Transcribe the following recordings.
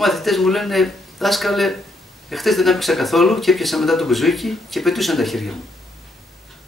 Μαθητές μου λένε δάσκαλε, εχθές δεν άκουσα καθόλου και έπιασα μετά το μπουζούκι και πετούσαν τα χέρια μου.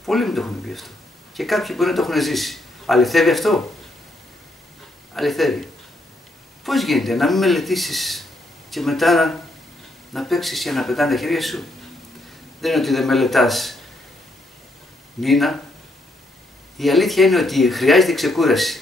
Πολλοί μου το έχουν πει αυτό. Και κάποιοι μπορεί να το έχουν ζήσει. Αληθεύει αυτό; Αληθεύει. Πώς γίνεται να μην μελετήσεις και μετά να, να παίξεις για να πετάνε τα χέρια σου; Δεν είναι ότι δεν μελετάς μήνα. Η αλήθεια είναι ότι χρειάζεται ξεκούραση.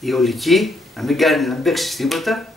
Η ολική, να μην, κάνει, να μην παίξεις τίποτα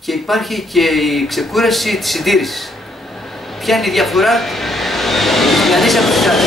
και υπάρχει και η ξεκούραση της συντήρησης. Ποια είναι η διαφορά της από τις άλλες;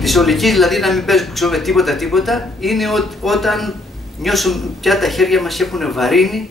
Της ολικής δηλαδή να μην παίζουμε τίποτα τίποτα είναι ό, όταν νιώσουμε πια τα χέρια μας έχουν βαρύνει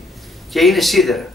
και είναι σίδερα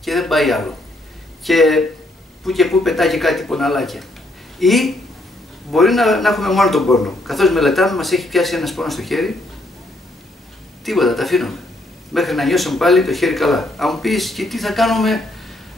και δεν πάει άλλο. Και που και που πετάει κάτι ποναλάκια. Ή μπορεί να, να έχουμε μόνο τον πόνο. Καθώς μελετάμε μας έχει πιάσει ένας πόνος στο χέρι Τίποτα, τα αφήνουμε. Μέχρι να νιώσουμε πάλι το χέρι καλά. Αν μου πεις και τι θα κάνουμε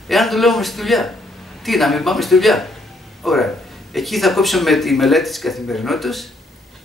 εάν δουλεύουμε στη δουλειά; Τι, να μην πάμε στη δουλειά; Ωραία. Εκεί θα κόψουμε τη μελέτη της καθημερινότητας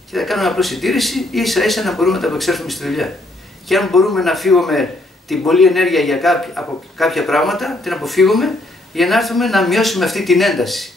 και θα κάνουμε απλώς συντήρηση ή ίσα ίσα να μπορούμε να τα απεξέλθουμε στη δουλειά. Και αν μπορούμε να φύγουμε την πολλή ενέργεια για κάποια, από κάποια πράγματα, την αποφύγουμε για να έρθουμε να μειώσουμε αυτή την ένταση.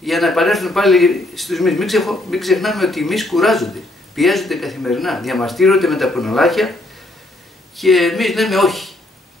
Για να επανέλθουν πάλι στους μυς. Μην, μην ξεχνάμε ότι οι μυς κουράζονται πιέζονται καθημερινά, διαμαρτύρονται με τα πονολάκια και εμείς λέμε όχι.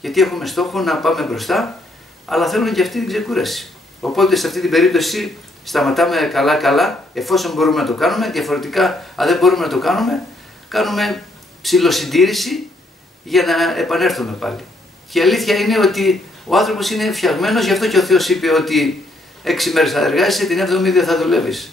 Γιατί έχουμε στόχο να πάμε μπροστά, αλλά θέλουν και αυτή την ξεκούραση. Οπότε σε αυτή την περίπτωση σταματάμε καλά-καλά, εφόσον μπορούμε να το κάνουμε. Διαφορετικά, αν δεν μπορούμε να το κάνουμε, κάνουμε ψηλοσυντήρηση για να επανέλθουμε πάλι. Και η αλήθεια είναι ότι ο άνθρωπος είναι φτιαγμένος, γι' αυτό και ο Θεός είπε ότι έξι μέρες θα εργάζεσαι, την έβδομη δεν θα δουλεύεις.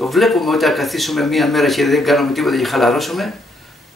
Το βλέπουμε όταν καθίσουμε μία μέρα και δεν κάνουμε τίποτα και χαλαρώσουμε,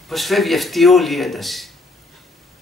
πως φεύγει αυτή όλη η ένταση.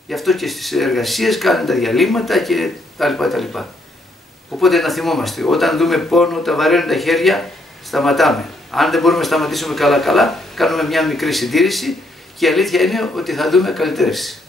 Γι' αυτό και στις εργασίες κάνουν τα διαλύματα και τα λοιπά τα λοιπά. Οπότε να θυμόμαστε, όταν δούμε πόνο, τα βαραίνουν τα χέρια, σταματάμε. Αν δεν μπορούμε να σταματήσουμε καλά καλά, κάνουμε μια μικρή συντήρηση και η αλήθεια είναι ότι θα δούμε καλύτερες.